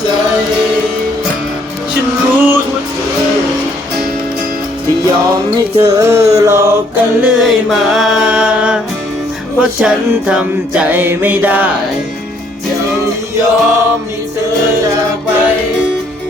ใจ ฉันรู้ว่าเธอที่ยอมให้เธอหลอกกันเรื่อยมา เพราะฉันทำใจไม่ได้จะยอมให้เธอจากไป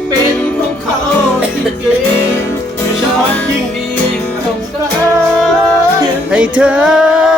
เป็นของเขาที่เก่งฉันยิ่งดีต้องการให้เธอ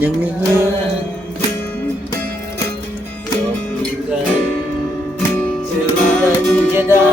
อย่างนี้จะรันจะได้